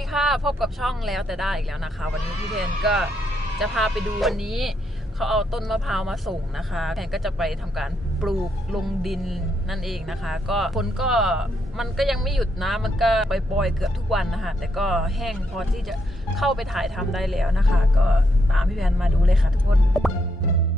ดีค่ะ พบกับช่องแล้วแต่ได้อีกแล้วนะคะ วันนี้พี่เพนก็จะพาไปดูวันนี้เขาเอาต้นมะพร้าวมาส่งนะคะแพนก็จะไปทำการปลูกลงดินนั่นเองนะคะ ก็ฝนก็มันก็ยังไม่หยุดนะมันก็ปล่อยๆเกือบทุกวันนะคะแต่ก็แห้งพอที่จะเข้าไปถ่ายทำได้แล้วนะคะ ก็ตามพี่แพนมาดูเลยค่ะทุกคนอัน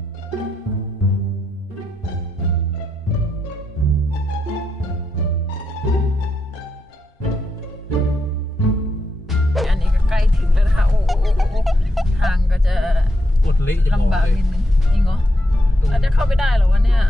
เราจะเข้าไปได้เหรอวะเนี่ย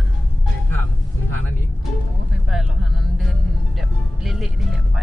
ไปข้ามตรงทางนั้นนี้โอ้ไม่ไปหรอกทางนั้นเดินแบบเละๆนี่แหละไป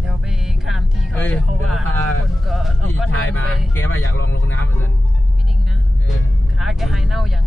เดี๋ยวไปข้ามที่เขาเอ้ยเดี๋ยวเขาว่าเดี๋ยวพาคนก็เราพี่ก็ชายเดินมา ไปแกว่าอยากลองลงน้ำเหมือนกันพี่ดิงนะ เออขาแกหายเน่ายัง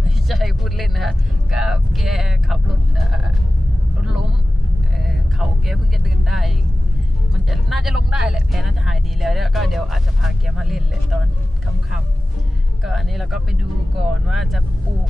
ไม่ใช่พูดเล่นนะคะก็แกขับรถเอ่อรถล้มเอ่อเขาแกเพิ่งจะเดินได้เองมันจะน่าจะลงได้แหละแพ้น่าจะหายดีแล้วแล้วก็เดี๋ยวอาจจะพาแกมาเล่นเลยตอนค่ำ ๆก็อันนี้เราก็ไปดูก่อนว่าจะปลูก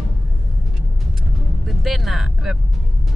ตื่นเต้นอะแบบ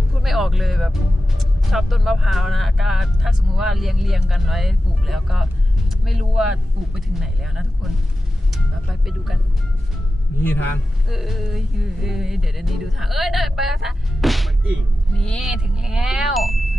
พูดไม่ออกเลยแบบชอบต้นมะพร้าวนะก็ถ้าสมมุติว่าเรียงเรียงกันไว้ปลูกแล้วก็ไม่รู้ว่าปลูกไปถึงไหนแล้วนะทุกคนเอาไปไปดูกัน นี่ทาง เอ้ยเอ้ยเอ้ยเดี๋ยวเดี๋ยวนี้ดูทาง เอ้ยเดินไปแล้วค่ะมันอีก นี่ถึงแล้ว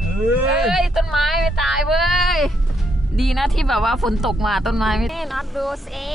เอ้ยต้นไม้ไม่ตายเว้ย ดีนะที่แบบว่าฝนตกมาต้นไม้ไม่นี่นัดดูสิ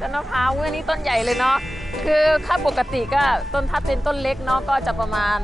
ต้นมะพร้าวเว้ยนี่ต้นใหญ่เลยเนาะคือถ้าปกติก็ต้นถ้าเป็นต้นเล็กเนาะก็จะประมาณ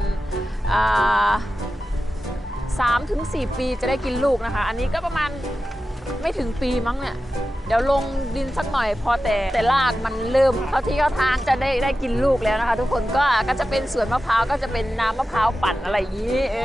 สามถึงสี่ปีจะได้กินลูกนะคะ อันนี้ก็ประมาณไม่ถึงปีมั้งเนี่ยเดี๋ยวลงดินสักหน่อยพอแต่แต่รากมันเริ่มเข้าที่เข้าทางจะได้ได้กินลูกแล้วนะคะ ทุกคนก็ก็จะเป็นสวนมะพร้าวก็จะเป็นน้ำมะพร้าวปั่นอะไรอย่างนี้เอ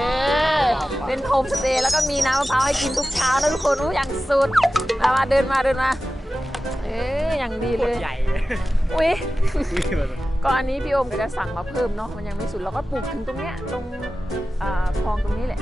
อเป็นโฮมสเตย์แล้วก็มีน้ำมะพร้าวให้กินทุกเช้านะทุกคนอู้อย่างสุดมาเดินมาเดินมา อออย่างดีเลยใหญ่อุ้ย ก็อันนี้พี่โอมก็จะสั่งมาเพิ่มเนาะมันยังไม่สุดเราก็ปลูกถึงตรงเนี้ยตรงอ่าคลองตรงนี้แหละ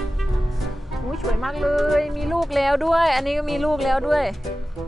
อุ้ยสวยมากเลย มีลูกแล้วด้วย อันนี้ก็มีลูกแล้วด้วย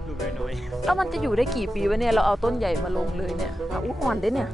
ลูกน้อยแล้วมันจะอยู่ได้กี่ปีวะเนี่ยเราเอาต้นใหญ่มาลงเลยเนี่ยอะอู้ห่อนเด้เนี่ย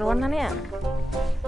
ร้อนนะเนี่ย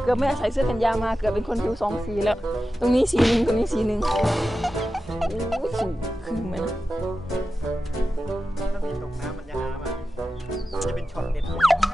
เกือบไม่ใส่เสื้อกันยาวมาเกือบเป็นคนผิวสองสีแล้ว ตรงนี้สีหนึ่งตรงนี้สีหนึ่งอู้สูงขึ้นไหมนะ ช็อตเด็ด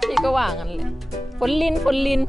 พี่ก็ว่างั้นเลยฝนลินฝนลิน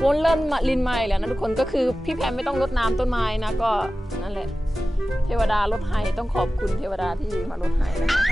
ฝนเริ่มมาลินมาอีกแล้วนะทุกคนก็คือพี่แพมไม่ต้องรดน้ำต้นไม้นะก็นั่นแหละ เทวดาลดให้ต้องขอบคุณเทวดาที่มาลดให้นะคะ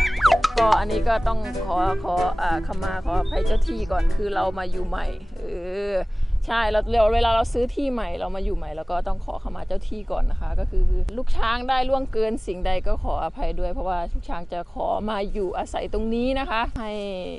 ก็อันนี้ก็ต้องขอขออ่าขมาขออภัยเจ้าที่ก่อนคือเรามาอยู่ใหม่เออ ใช่เราเราเวลาเราซื้อที่ใหม่เรามาอยู่ใหม่เราก็ต้องขอขมาเจ้าที่ก่อนนะคะ ก็คือลูกช้างได้ล่วงเกินสิ่งใดก็ขออภัยด้วย เพราะว่าลูกช้างจะขอมาอยู่อาศัยตรงนี้นะคะ ให้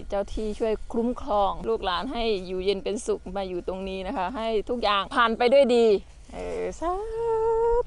เจ้าที่ช่วยคุ้มครอง ลูกหลานให้อยู่เย็นเป็นสุขมาอยู่ตรงนี้นะคะ ให้ทุกอย่างผ่านไปด้วยดีเออสา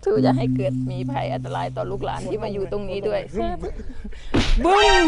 ธุอย่าให้เกิดมีภัยอันตรายต่อลูกหลานที่มาอยู่ตรงนี้ด้วยสาธุบึ้ง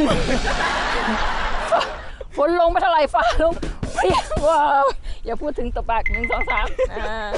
ฝนลงไม่เท่าไหร่ฟ้าลงเปรี้ยงว้าว อย่าพูดถึงตบปากหนึ่งสองสามอ่า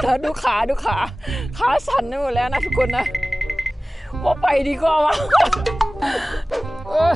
เธอดูขาดูขา ขาสั่นไปหมดแล้วนะทุกคนนะว่าไปดีกว่าวะเออ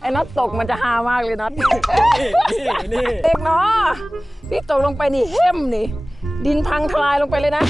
ไอ้น็อตตกมันจะฮามากเลยน็อตนี่นี่ เด็กเนาะพี่ตกลงไปนี่เข้มนี่ ดินพังทลายลงไปเลยนะ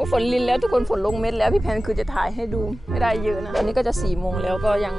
โอ้ฝนลินแล้วทุกคนฝนลงเม็ดแล้วพี่แพนคือจะถ่ายให้ดูไม่ได้เยอะนะอันนี้ก็จะสี่โมงแล้วก็ยัง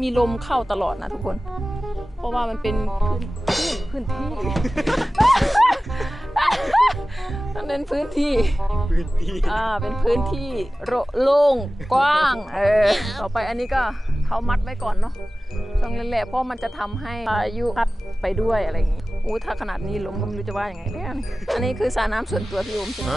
มีลมเข้าตลอดนะทุกคน เพราะว่ามันเป็นพื้นพื้นที่มันเป็นพื้นที่พื้นที่อ่าเป็นพื้นที่โรโล่งกว้างเออต่อไปอันนี้ก็ เขามัดไว้ก่อนเนาะตรงนั้นแหละเพราะมันจะทำให้อายุพัดไปด้วยอะไรอย่างงี้อู้ถ้าขนาดนี้ลมก็ไม่รู้จะว่าอย่างไงเนี่ยอันนี้คือสระน้ำส่วนตัวพี่โอมใช่ไหม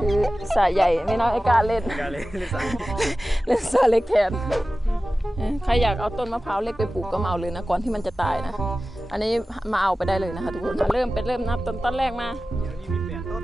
คือสระใหญ่ไม่น้อยไอ้กล้ารเล่นกาเลยเลยสั่งเล่นสระเล็กแทนเออใครอยากเอาต้นมะพร้าวเล็กไปปลูกก็มาเอาเลยนะก่อนที่มันจะตายนะ อันนี้มาเอาไปได้เลยนะคะทุกคนเริ่มเป็นเริ่มนับต้นต้นแรกมาเดี๋ยวนี้มีแปดต้น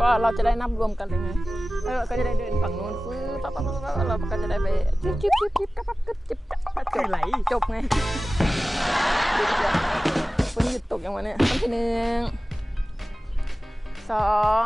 ก็เราจะได้นับรวมกันเลยไงแล้วเราก็จะได้เดินฝั่งนู้นฟื้นปั๊บปั๊บปั๊บปั๊บเราก็จะได้ไปจิ๊บจิ๊บจิ๊บจิ๊บกับปั๊บจิ๊บจิ๊บปั๊บจับจคือบไหลจบไงฝนหยุดตกยังวะเนี่ยต้นที่หนึ่งสอง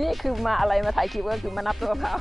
นี่คือมาอะไรมาถ่ายคลิปก็คือมานับต้นมะพร้าว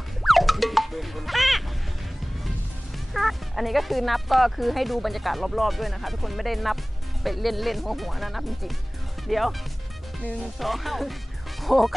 อันนี้ก็คือนับก็คือให้ดูบรรยากาศรอบๆด้วยนะคะ ทุกคนไม่ได้นับเป็นเล่นๆหัวหัวๆนะนับจริงๆเดี๋ยวหนึ่งสองหก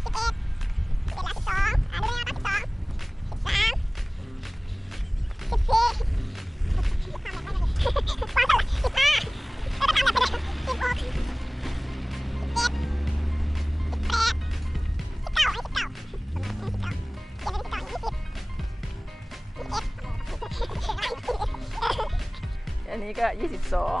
นนี้ก็ยี่สิบสอง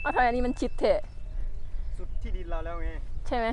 เอาทำไมอันนี้มันชิดเถอะสุดที่ดินเราแล้วไง ใช่ไหม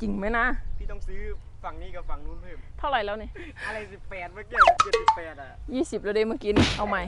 จริงไหมนะ พี่ต้องซื้อฝั่งนี้กับฝั่งนู้นเพิ่ม เท่าไหร่แล้วเนี่ยอะไรสิบแปดเมื่อกี้เจ็ดสิบแปดอะยี่สิบแล้วเด้เมื่อกี้นี่เอาใหม่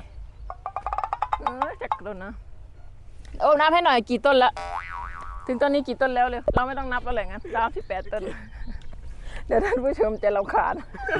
เออจากต้นนะ โอ้นับให้หน่อยกี่ต้นละถึงต้นนี้กี่ต้นแล้วเลยเราไม่ต้องนับแล้วแหละงั้นสามสิบแปดต้น เดี๋ยวท่านผู้ชมจะเราขาด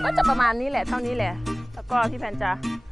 ก็จะประมาณนี้แหละเท่านี้แหละ แล้วก็พี่แพนจะอ่า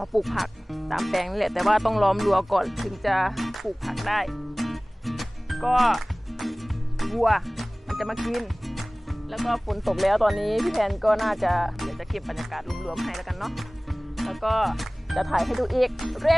มาปลูกผักตามแปลงนี่แหละ แต่ว่าต้องล้อมรั้วก่อนถึงจะปลูกผักได้ ก็วัวมันจะมากิน แล้วก็ฝนตกแล้วตอนนี้พี่แพนก็น่าจะเดี๋ยวจะเก็บบรรยากาศรวมๆให้แล้วกันเนาะแล้วก็จะถ่ายให้ดูอีก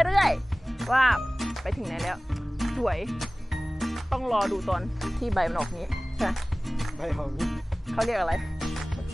เรื่อยๆว่าไปถึงไหนแล้ว สวย ต้องรอดูตอนที่ใบมันออกนี้ใช่ไหมไม่เอานี้เขาเรียกอะไรมัน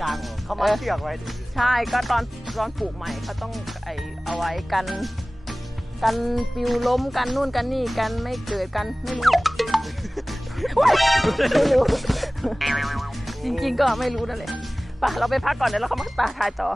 จางเหรอเขามาเออเชือกไว้ดิใช่ก็ตอนตอนปลูกใหม่เขาต้องไอเอาไว้กัน กันปิวล้มกันนู่นกันนี่กันไม่เกิดกันไม่รู้ไม่รู้จริงๆก็ไม่รู้นั่นแหละไปเราไปพักก่อนเดี๋ยวเราเข้ามาตาถ่ายต่อ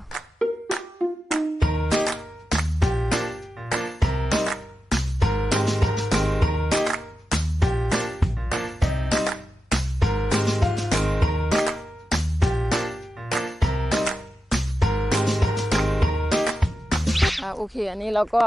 เค อันนี้เราก็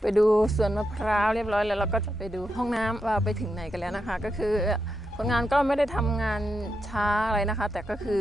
ไปดูสวนมะพร้าวเรียบร้อยแล้วเราก็จะไปดูห้องน้ำว่าไปถึงไหนกันแล้วนะคะ ก็คือคนงานก็ไม่ได้ทำงานช้าอะไรนะคะ แต่ก็คือ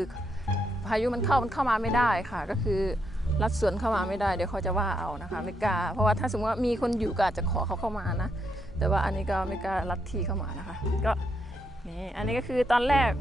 พายุมันเข้ามันเข้ามาไม่ได้ค่ะ ก็คือรัดสวนเข้ามาไม่ได้เดี๋ยวเขาจะว่าเอานะคะไม่กล้าเพราะว่าถ้าสมมติว่ามีคนอยู่ก็อาจจะขอเขาเข้ามานะ แต่ว่าอันนี้ก็ไม่กล้ารัดที่เข้ามานะคะ ก็นี่อันนี้ก็คือตอนแรก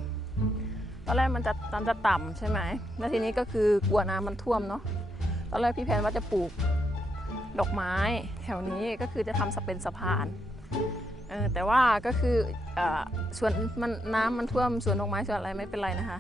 ตอนแรกมันจะตอนจะต่ำใช่ไหมแล้วทีนี้ก็คือกลัวน้ำมันท่วมเนาะตอนแรกพี่แพนว่าจะปลูก ดอกไม้แถวนี้ก็คือจะทำเป็นสะพานแต่ว่าก็คืออส่วนมันน้ำมันท่วมสวนดอกไม้ส่วนอะไรไม่เป็นไรนะคะ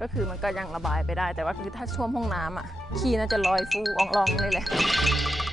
ก็คือมันก็ยังระบายไปได้ แต่ว่าคือถ้าท่วมห้องน้ำอะขี้น่าจะลอยฟูอองลองเลยแหละ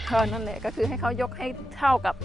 เออนั่นแหละก็คือให้เขายกให้เท่ากับ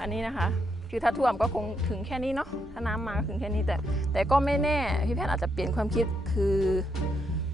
อันนี้นะคะ คือถ้าท่วมก็คงถึงแค่นี้เนาะถ้าน้ำมาก็ถึงแค่นี้แต่ แต่ก็ไม่แน่พี่แพนอาจจะเปลี่ยนความคิดคือ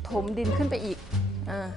ถมดินขึ้นไปอีกอ่า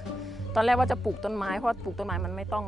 ตอนแรกว่าจะปลูกต้นไม้เพราะปลูกต้นไม้มันไม่ต้อง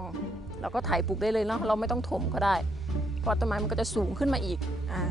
เราก็ไถปลูกได้เลยเนาะเราไม่ต้องถมก็ได้ เพราะต้นไม้มันก็จะสูงขึ้นมาอีกอ่า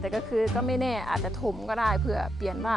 แต่ก็คือก็ไม่แน่อาจจะถมก็ได้เพื่อเปลี่ยนว่า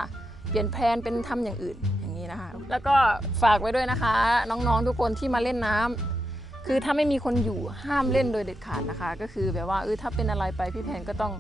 เปลี่ยนแพลนเป็นทำอย่างอื่นอย่างนี้นะคะ แล้วก็ฝากไว้ด้วยนะคะ น้องๆทุกคนที่มาเล่นน้ำคือถ้าไม่มีคนอยู่ห้ามเล่นโดยเด็ดขาดนะคะ ก็คือแบบว่าเออถ้าเป็นอะไรไปพี่แพนก็ต้อง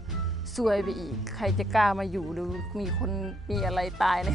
ซวยไปอีก ใครจะกล้ามาอยู่หรือมีคนมีอะไรตายใน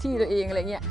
ที่ตัวเองอะไรเงี้ย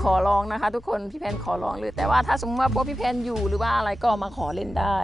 ขอร้องนะคะ ทุกคนพี่แพนขอร้องเลยแต่ว่าถ้าสมมติว่าพวกพี่แพนอยู่หรือว่าอะไรก็มาขอเล่นได้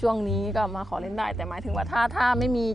ช่วงนี้ก็มาขอเล่นได้ แต่หมายถึงว่าถ้าถ้าไม่มี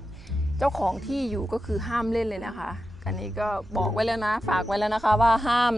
เจ้าของที่อยู่ก็คือห้ามเล่นเลยนะคะ อันนี้ก็บอกไว้แล้วนะ ฝากไว้แล้วนะคะว่าห้าม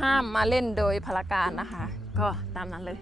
ห้ามมาเล่นโดยพลการนะคะ ก็ตามนั้นเลย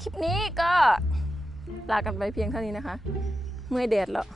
คลิปนี้ก็ลากันไปเพียงเท่านี้นะคะ เมื่อยแดดแล้ว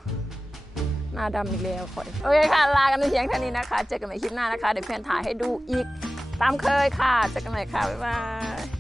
หน้าดำอีกแล้วขอยโอเคค่ะ ลากันไปเพียงเท่านี้นะคะ เจอกันใหม่คลิปหน้านะคะ เดี๋ยวแพนถ่ายให้ดูอีก ตามเคยค่ะเจอกันใหม่ค่ะ บ๊ายบาย